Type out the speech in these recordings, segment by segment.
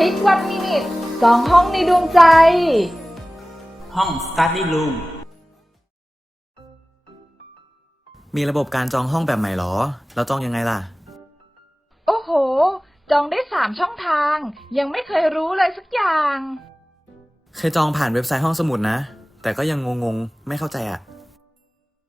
ลิกวันมินิทจองห้องในดวงใจ ห้อง Study Room มีระบบการจองห้องแบบใหม่เหรอ เราจองยังไงล่ะ โอ้โห จองได้สามช่องทาง ยังไม่เคยรู้เลยสักอย่าง เคยจองผ่านเว็บไซต์ห้องสมุดนะ แต่ก็ยังงงๆ ไม่เข้าใจอะ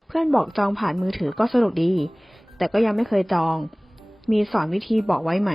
เพื่อนบอกจองผ่านมือถือก็สนุกดี แต่ก็ยังไม่เคยจอง มีสอนวิธีบอกไว้ไหม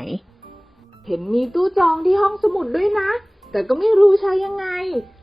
เห็นมีตู้จองที่ห้องสมุดด้วยนะ แต่ก็ไม่รู้ใช้ยังไง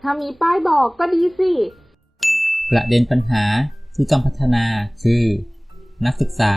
ถ้ามีป้ายบอกก็ดีสิ ประเด็นปัญหาที่ต้องพัฒนาคือ นักศึกษา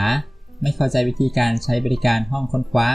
ไม่เข้าใจวิธีการใช้บริการห้องค้นคว้า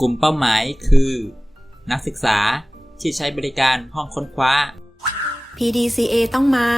กลุ่มเป้าหมายคือ นักศึกษาที่ใช้บริการห้องค้นคว้า PDCA ต้องมา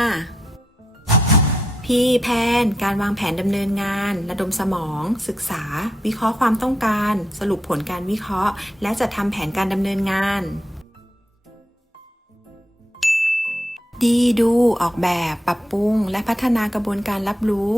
P แพนการวางแผนดำเนินงาน ระดมสมอง ศึกษา วิเคราะห์ความต้องการ สรุปผลการวิเคราะห์ และจัดทำแผนการดำเนินงาน D ดูออกแบบ ปรับปรุง และพัฒนากระบวนการรับรู้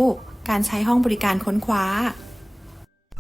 การใช้ห้องบริการค้นคว้า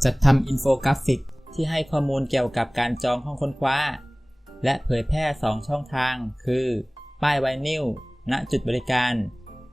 จัดทำอินโฟกราฟิก ที่ให้ข้อมูลเกี่ยวกับการจองห้องค้นคว้า และเผยแพร่ 2 ช่องทาง คือ ป้ายไวนิลณจุดบริการ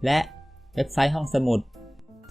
และ เว็บไซต์ห้องสมุด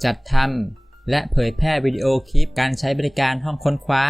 จัดทำและเผยแพร่วิดีโอคลิปการใช้บริการห้องค้นคว้า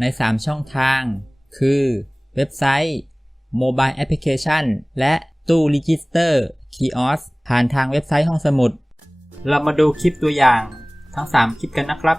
ใน 3 ช่องทาง คือ เว็บไซต์โมบายแอปพลิเคชันและตู้รีจิสเตอร์คีออสผ่านทางเว็บไซต์ห้องสมุด เรามาดูคลิปตัวอย่างทั้ง 3 คลิปกันนะครับ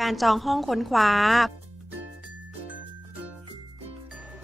การจองห้องค้นคว้า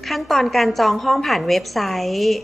ขั้นตอนการจองห้องผ่านเว็บไซต์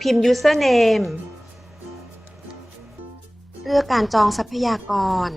พิมพ์ username เลือกการจองทรัพยากร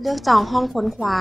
เลือกจองห้องค้นคว้า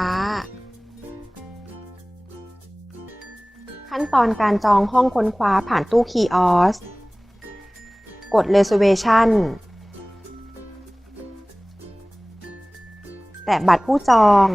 ขั้นตอนการจองห้องค้นคว้าผ่านตู้คีออสกด reservation แตะบัตรผู้จอง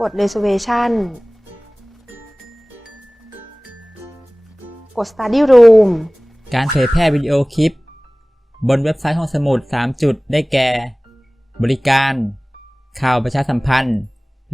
กด reservation กด study room การเผยแพร่วิดีโอคลิป บนเว็บไซต์ห้องสมุด 3 จุดได้แก่ บริการ ข่าวประชาสัมพันธ์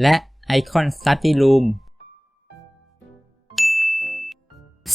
และไอคอน Study Room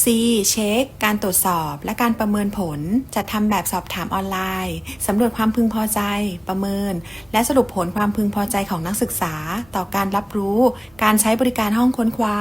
C เช็ค การตรวจสอบและการประเมินผล จัดทำแบบสอบถามออนไลน์สำรวจความพึงพอใจ ประเมิน และสรุปผลความพึงพอใจของนักศึกษา ต่อการรับรู้ การใช้บริการห้องค้นคว้า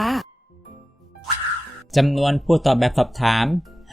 จำนวนผู้ตอบแบบสอบถาม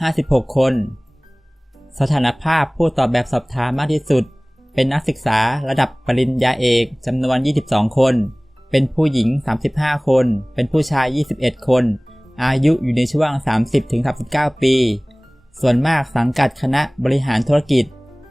56 คน สถานภาพผู้ตอบแบบสอบถามมากที่สุด เป็นนักศึกษาระดับปริญญาเอกจำนวน 22 คน เป็นผู้หญิง 35 คน เป็นผู้ชาย 21 คน อายุอยู่ในช่วง 30-39 ปี ส่วนมากสังกัดคณะบริหารธุรกิจ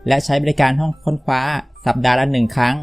และใช้บริการห้องค้นคว้า สัปดาห์ละหนึ่งครั้ง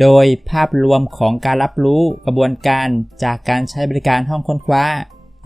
โดยภาพรวมของการรับรู้กระบวนการจากการใช้บริการห้องค้นคว้า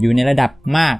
อยู่ในระดับมาก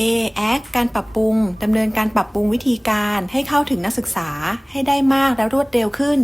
A Act การปรับปรุงดำเนินการปรับปรุงวิธีการให้เข้าถึงนักศึกษาให้ได้มากและรวดเร็วขึ้น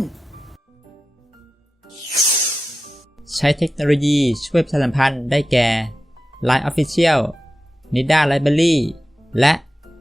ใช้เทคโนโลยีช่วยประชาสัมพันธ์ได้แก่ Line Official Nida Library และ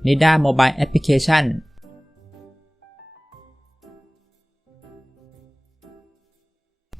Nida Mobile Application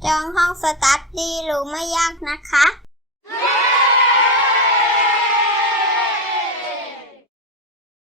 จองห้องสตัดดี้รู้ไม่ยากนะคะ Yeah!